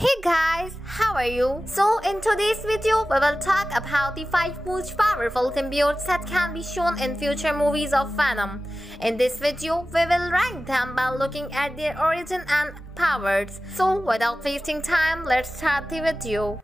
Hey guys, how are you? So in today's video, we will talk about the 5 most powerful symbiotes that can be shown in future movies of Venom. In this video, we will rank them by looking at their origin and powers. So without wasting time, let's start the video.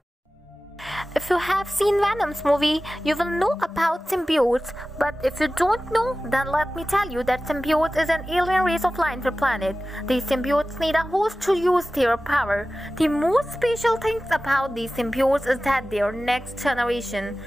If you have seen Venom's movie, you will know about symbiotes. But if you don't know, then let me tell you that symbiotes is an alien race of life on planet. These symbiotes need a host to use their power. The most special things about these symbiotes is that their next generation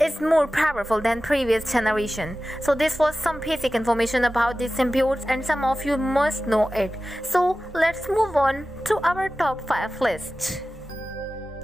is more powerful than previous generation. So this was some basic information about these symbiotes and some of you must know it. So let's move on to our top 5 list.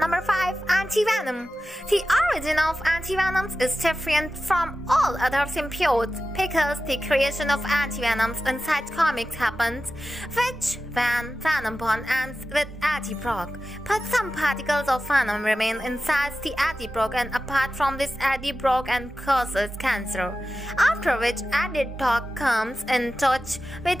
Number 5. Anti-Venom The origin of anti-venoms is different from all other symbiotes because the creation of anti-venoms inside comics happens which when Venom bond ends with Eddie Brock. But some particles of Venom remain inside the Eddie Brock and apart from this Eddie Brock and causes cancer. After which Eddie Brock comes in touch with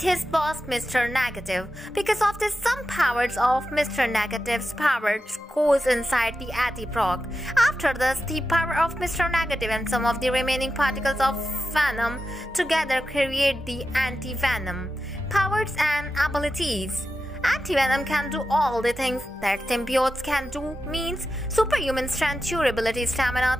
his boss Mr. Negative. Because of this some powers of Mr. Negative's powers goes inside the Brock. After this, the power of Mr. Negative and some of the remaining particles of Venom together create the anti-Venom. Powers and abilities Anti-Venom can do all the things that symbiotes can do means superhuman strength, durability, stamina,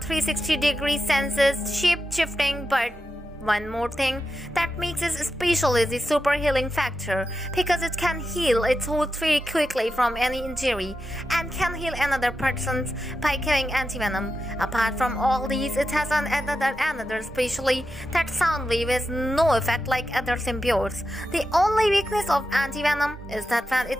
360 degree senses, shape shifting, but one more thing that makes it special is the super healing factor because it can heal its host very quickly from any injury and can heal another person's by giving antivenom. Apart from all these, it has an another another specially that Soundwave has no effect like other symbiotes. The only weakness of antivenom is that when it,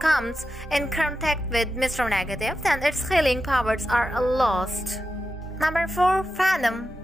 comes in contact with Mr. Negative, then its healing powers are lost. Number 4 Venom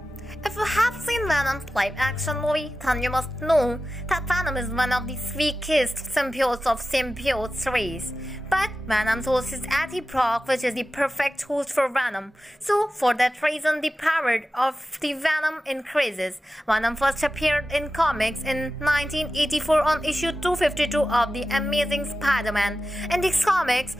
if you have seen Venom's live action movie, then you must know that Venom is one of the weakest symbiotes of symbiote series. But Venom's host is Brock, which is the perfect host for Venom. So, for that reason, the power of the Venom increases. Venom first appeared in comics in 1984 on issue 252 of The Amazing Spider-Man. In these comics,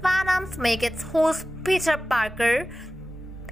Venom's make its host Peter Parker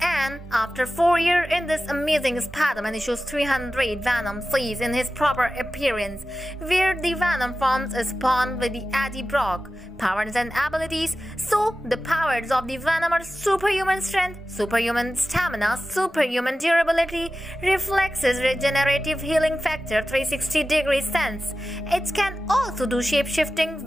and after 4 years in this amazing Spider-Man issues 300 Venom sees in his proper appearance, where the Venom forms is spawned with the Eddie Brock powers and abilities. So the powers of the Venom are superhuman strength, superhuman stamina, superhuman durability, reflexes, regenerative healing factor, 360 degree sense. It can also do shape-shifting,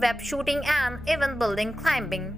web shooting and even building climbing.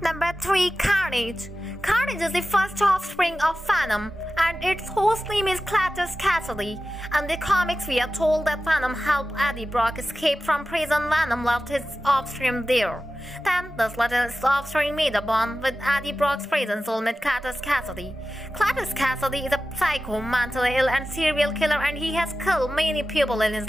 Number 3 Carnage Carnage is the first offspring of Venom, and its host name is Cletus Kasady. In the comics, we are told that Venom helped Eddie Brock escape from prison. Venom left his offspring there. Then, this little offspring made a bond with Eddie Brock's prison soulmate Cletus Kasady. Cletus Kasady is a psycho, mentally ill, and serial killer, and he has killed many people in his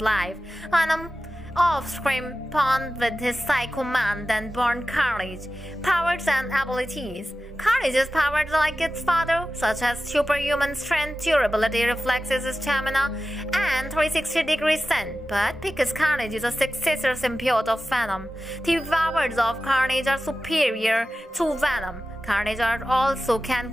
life. Venom offspring bond with his psycho man, then born Carnage. Powers and abilities. Carnage is powered like its father, such as superhuman strength, durability, reflexes, stamina, and 360 degree scent. But because Carnage is a successor symbiote of Venom, the powers of Carnage are superior to Venom. Carnage also can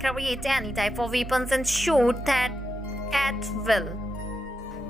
create any type of weapons and shoot that at will.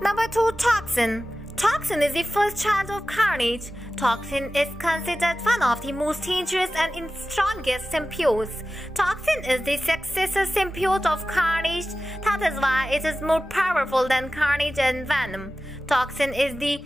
Number 2 Toxin Toxin is the first child of Carnage. Toxin is considered one of the most dangerous and strongest symbiotes. Toxin is the successor symbiote of Carnage. That is why it is more powerful than Carnage and Venom. Toxin is the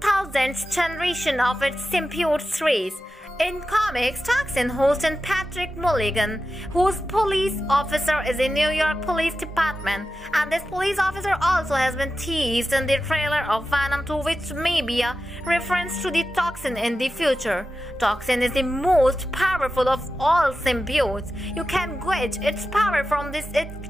thousandth generation of its symbiote race. In comics, Toxin hosts Patrick Mulligan, whose police officer is in New York Police Department, and this police officer also has been teased in the trailer of Venom 2, which may be a reference to the Toxin in the future. Toxin is the most powerful of all symbiotes. You can gauge its power from this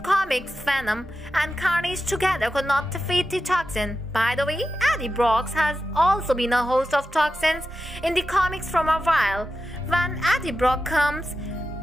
comics Venom and Carnage together could not defeat the Toxin. By the way, Eddie Brock has also been a host of Toxins in the comics from a while well. When Eddie Brock comes,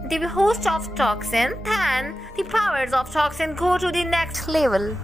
the host of Toxin, then the powers of Toxin go to the next level.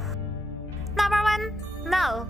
Number 1. Knull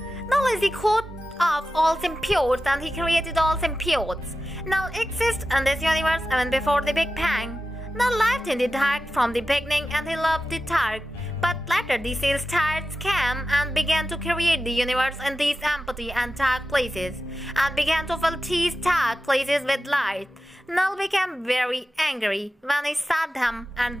Knull is the code of all symbiotes and he created all symbiotes. Knull exists in this universe even before the Big Bang. Knull lived in the dark from the beginning and he loved the dark. But later the Celestials came and began to create the universe in these empty and dark places and began to fill these dark places with light. Knull became very angry when he saw them and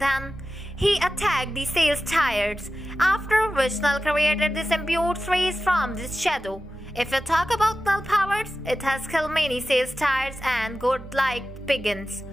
then he attacked the Celestials, after which Knull created the symbiote race from this shadow. If we talk about Knull powers, it has killed many Celestials and godlike pigeons.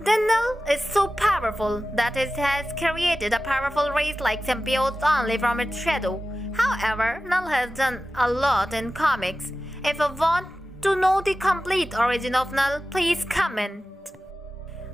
The Knull is so powerful that it has created a powerful race like symbiotes only from its shadow. However, Knull has done a lot in comics. If you want to know the complete origin of Knull, please comment.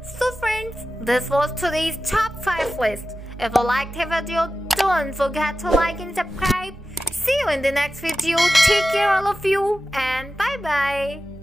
So friends, this was today's top 5 list. If you liked the video, don't forget to like and subscribe. See you in the next video. Take care all of you and bye bye.